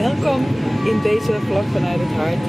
Welkom in deze vlog vanuit het hart.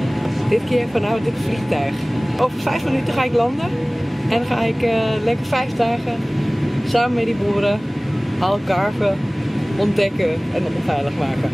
Dit keer vanuit het vliegtuig. Over vijf minuten ga ik landen. En ga ik eh, lekker vijf dagen samen met die boeren carven, ontdekken en onveilig maken.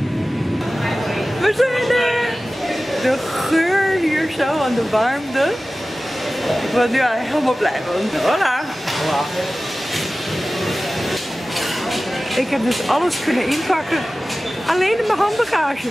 We zijn er! De geur hier zo aan de warmte. Ik word nu helemaal blij van. Hola! Ik heb dus alles kunnen inpakken. Alleen in mijn handbagage.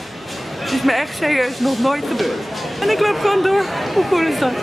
Het is me echt serieus nog nooit gebeurd. En ik loop gewoon door. Hoe cool is dat?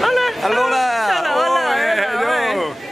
Hola! Hallo!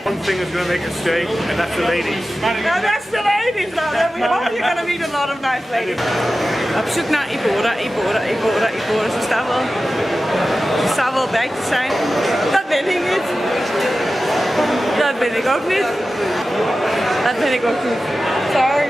One thing is going to make it stay, and that's the ladies. Yeah, that's the ladies now. We hope you're going to meet a lot of nice ladies. Op zoek naar Ibora, Ibora, Ibora, Ibora. Ze staan wel, ze staan wel bij te zijn. Dat ben ik niet. Dat ben ik ook niet. Dat ben ik ook niet. Sorry.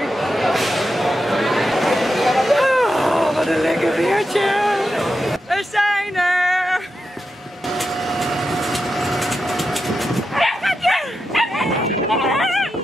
Oh, wat een lekker weertje. We zijn er.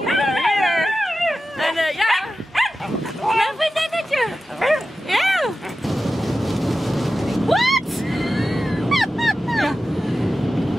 Hier. En eh, ja. Mijn vriendinnetje. Ja. What? ja.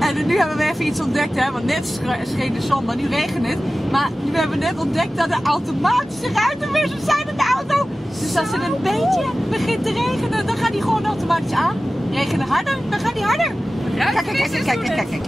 En nu hebben we even iets ontdekt, hè? want net scheen de zon, maar nu regent het. Maar nu hebben we net ontdekt dat er automatische ruitenwissers zijn in de auto. Dus als het een beetje begint te regenen, dan gaat die gewoon automatisch aan. Regenen harder, dan gaat die harder. Kijk, kijk, kijk, kijk, kijk,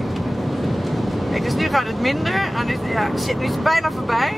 kijk, dus nu gaat het minder. En nu, ja, shit, nu is het bijna voorbij.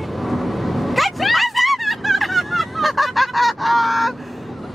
Kijk!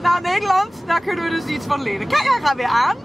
nou, Nederland, daar kunnen we dus iets van leren. Kijk, hij gaat weer aan.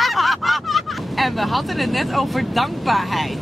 En we hadden het net over dankbaarheid.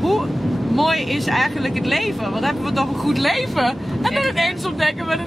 Hoe mooi is eigenlijk het leven? Wat hebben we toch een goed leven? En dan ineens ontdekken we de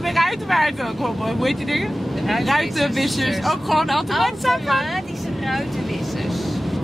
komen. Hoe heet die dingen? Ruitenwissers. Ook gewoon automatisch aangaan. Automatische ruitenwissers.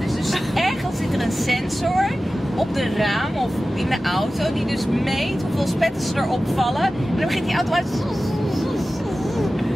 Dus, dus ergens zit er een sensor op de raam of in de auto die dus meet hoeveel spetters erop vallen. En dan begint die auto uit.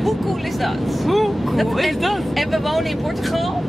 Hoe cool is dat? Hoe cool is en, dat? En we wonen in Portugal.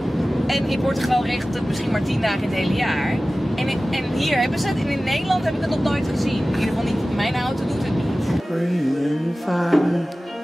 En in Portugal regent het misschien maar 10 dagen in het hele jaar. En, in- en hier hebben ze het. En in Nederland heb ik het nog nooit gezien. In ieder geval niet. Mijn auto doet het niet.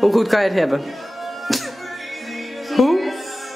Hoe goed kan je het hebben? Hoe?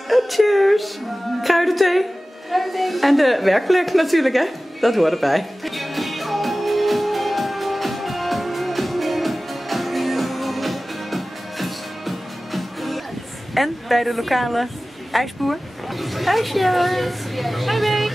En cheers! Kruidenthee. En de werkplek natuurlijk, hè? Dat hoort erbij. En bij de lokale ijsboer. IJsje! Hi babe!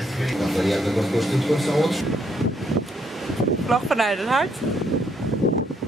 Vlog vanuit het hart.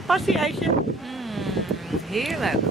Passie ijsje. Heerlijk.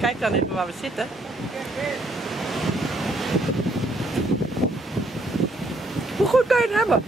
Kijk dan even waar we zitten. Hoe goed kan je het hebben?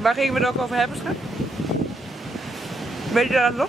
Waar gingen we het ook over hebben, schat? Weet je dat nog?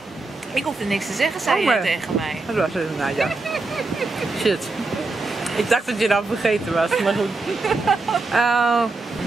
Ik hoefde niks te zeggen, zei Oh, je tegen mij. Dat was het nou ja. Shit. Ik dacht dat je dat vergeten was, maar goed. Eh,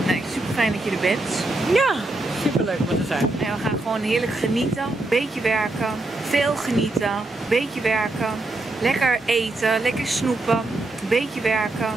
Nee, super fijn dat je er bent. ja, superleuk om er te zijn. En we gaan gewoon heerlijk genieten. Beetje werken. Veel genieten. Beetje werken. Lekker eten. Lekker snoepen. Beetje werken.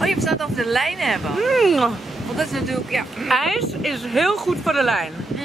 Oh, je hebt het over de lijnen hebben. Mm, Want dat is natuurlijk, ja. ijs is heel goed voor de lijn. Mhm.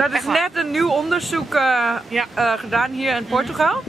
Dat is net een nieuw onderzoek eh, Ja. eh, gedaan hier in Portugal.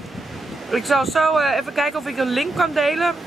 Ik zal zo eh, even kijken of ik een link kan delen.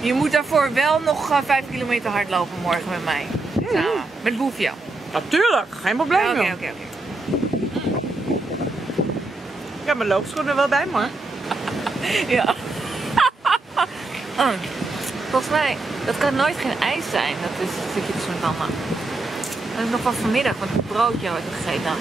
Je moet daarvoor wel nog eh, 5 kilometer hardlopen morgen met mij. Samen. Met Boefje. Natuurlijk, geen probleem. Oké, oké, oké. Ik heb mijn loopschoenen wel bij me. hoor. Ja. Oh, Volgens mij, dat kan nooit geen ijs zijn. Dat is een stukje tussen mijn tanden. Dat is nog van vanmiddag, want het broodje had ik gegeten.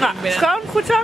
Nou, schoon, goed zo.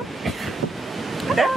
Ja?